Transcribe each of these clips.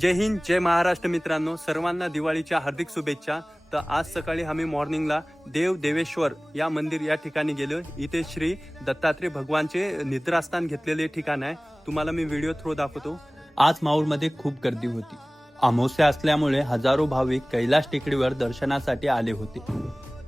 जय हिंद जय महाराष्ट्र मित्रांनो. सर्वांना दिवाळीच्या हार्दिक शुभेच्छा. तर आज सकाळी आम्ही मॉर्निंगला देव देवेश्वर या मंदिर या ठिकाणी गेलो. इथे श्री दत्तात्रय भगवानचे निद्रास्थान घेतलेले ठिकाण आहे. तुम्हाला मी व्हिडिओ थ्रू दाखवतो. आज माऊरमध्ये खूप गर्दी होती. अमावस्या असल्यामुळे हजारो भाविक कैलास टेकडीवर दर्शनासाठी आले होते.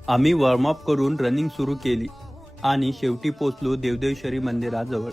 आम्ही वॉर्मअप करून रनिंग सुरू केली आणि शेवटी पोचलो देवदेश्वरी मंदिराजवळ.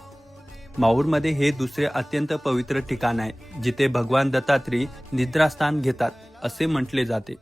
माहूरमध्ये हे दुसरे अत्यंत पवित्र ठिकाण आहे जिथे भगवान दत्तात्रय निद्रास्थान घेतात असे म्हटले जाते.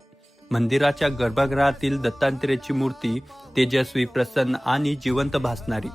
मंदिराच्या गर्भगृहातील दत्तात्रेयची मूर्ती तेजस्वी प्रसन्न आणि जिवंत भासणारी.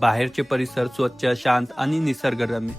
बाहेरचे परिसर स्वच्छ शांत आणि निसर्गरम्य.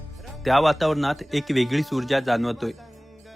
त्या वातावरणात एक वेगळीच ऊर्जा जाणवतोय.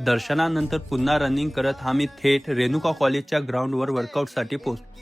दर्शनानंतर पुन्हा रनिंग करत आम्ही थेट रेणुका कॉलेजच्या ग्राउंडवर वर्कआउटसाठी पोहोचतो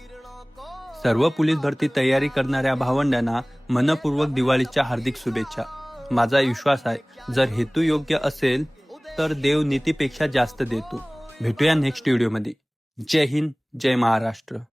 सर्व पोलीस भरती तयारी करणाऱ्या भावंडांना मनपूर्वक दिवाळीच्या हार्दिक शुभेच्छा. माझा विश्वास आहे जर हेतू योग्य असेल तर देव नीतीपेक्षा जास्त देतो. भेटूया नेक्स्ट व्हिडिओमध्ये जय हिंद जय महाराष्ट्र.